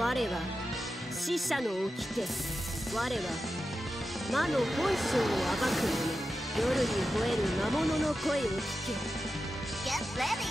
我は死者の掟我は魔の本性を暴く者。夜に吠える魔物の声を聞け。Get ready!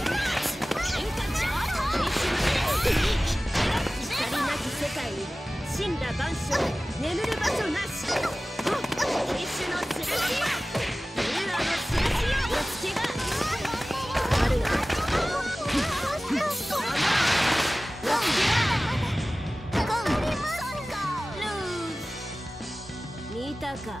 たか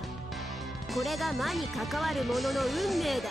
これが魔に関わる者の運命だ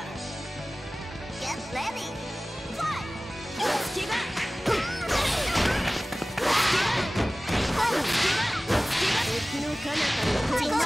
Get ready! Fight! 敵の彼方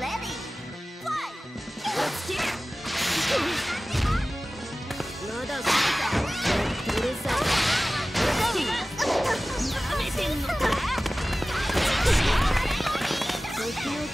Ready, fight, い。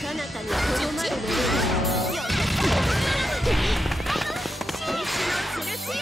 彼方によ。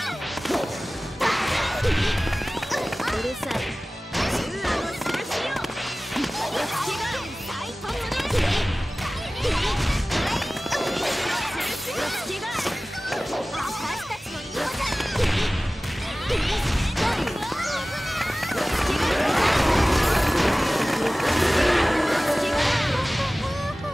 よ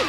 こ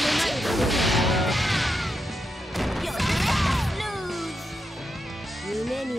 の前の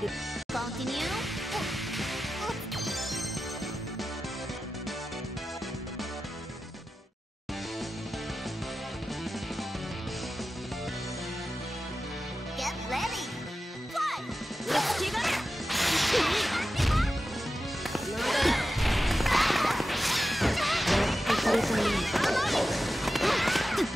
ル。コンティニュー。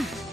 ん?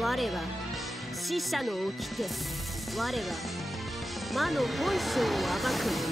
我は死者の掟我は魔の本性を暴く者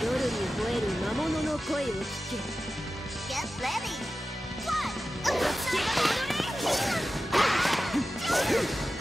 夜に吠える魔物の声を聞け Get ready! One!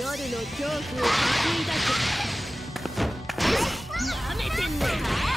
夜の恐怖を救い出すなめてんのか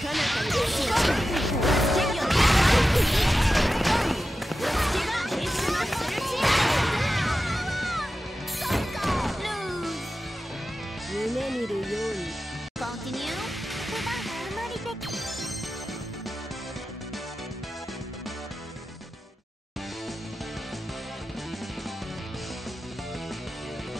看得很清楚。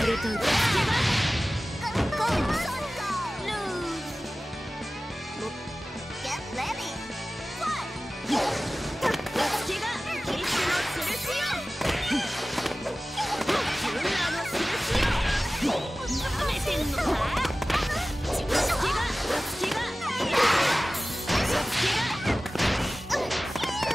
俺と打ちけます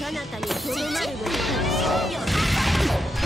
彼方にとどまるのか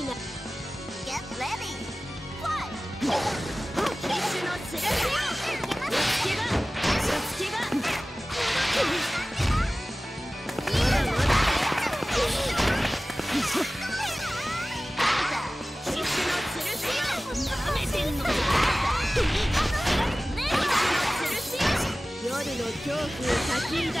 恐怖を先に出せ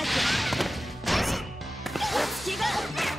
月がまだ